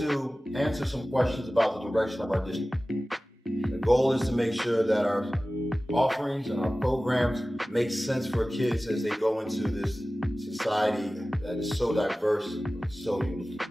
to answer some questions about the direction of our district. The goal is to make sure that our offerings and our programs make sense for kids as they go into this society that is so diverse, so unique.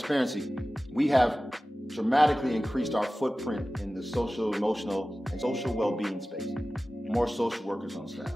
Transparency, we have dramatically increased our footprint in the social, emotional, and social well-being space. More social workers on staff.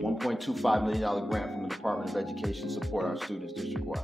$1.25 million grant from the Department of Education to support our students district-wide.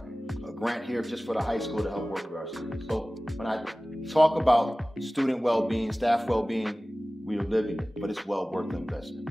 A grant here just for the high school to help work with our students. So when I talk about student well-being, staff well-being, we are living it, but it's well worth the investment.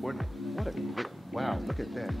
Courtney, what a wow, look at that.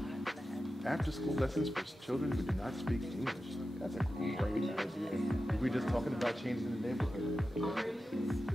After school lessons for children who do not speak English. That's a were just talking about changing the neighborhood.